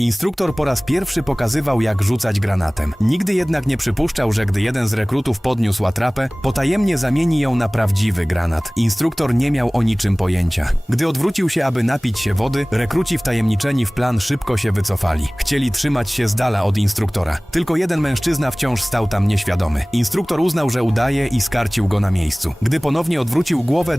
Instruktor po raz pierwszy pokazywał, jak rzucać granatem. Nigdy jednak nie przypuszczał, że gdy jeden z rekrutów podniósł atrapę, potajemnie zamieni ją na prawdziwy granat. Instruktor nie miał o niczym pojęcia. Gdy odwrócił się, aby napić się wody, rekruci wtajemniczeni w plan szybko się wycofali. Chcieli trzymać się z dala od instruktora. Tylko jeden mężczyzna wciąż stał tam nieświadomy. Instruktor uznał, że udaje i skarcił go na miejscu. Gdy ponownie odwrócił głowę,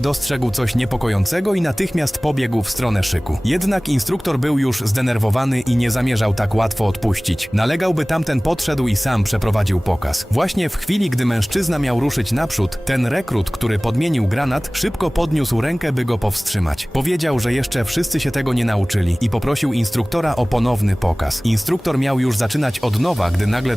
dostrzegł coś niepokojącego i natychmiast pobiegł w stronę szyku. Jednak instruktor był już zdenerwowany i nie zamierzał tak łatwo odpuścić. Nalegał, by tamten podszedł i sam przeprowadził pokaz. Właśnie w chwili, gdy mężczyzna miał ruszyć naprzód, ten rekrut, który podmienił granat, szybko podniósł rękę, by go powstrzymać. Powiedział, że jeszcze wszyscy się tego nie nauczyli i poprosił instruktora o ponowny pokaz. Instruktor miał już zaczynać od nowa, gdy nagle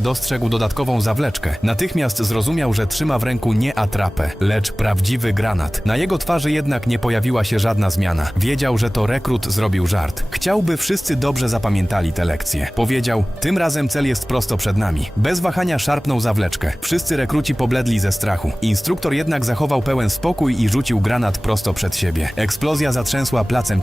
dostrzegł dodatkową zawleczkę. Natychmiast zrozumiał, że trzyma w ręku nie atrapę, lecz prawdziwy granat. Na jego twarzy jednak nie pojawiła się żadna zmiana. Wiedział, że to rekrut zrobił żart. Chciał, by wszyscy dobrze zapamiętali tę lekcję. Powiedział, tym razem cel jest prosto przed nami. Bez wahania szarpnął zawleczkę. Wszyscy rekruci pobledli ze strachu. Instruktor jednak zachował pełen spokój i rzucił granat prosto przed siebie. Eksplozja zatrzęsła placem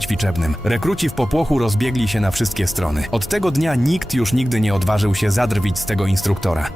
ćwiczebnym. Rekruci w popłochu rozbiegli się na wszystkie strony. Od tego dnia nikt już nigdy nie odważył się zadrwić z tego instruktora.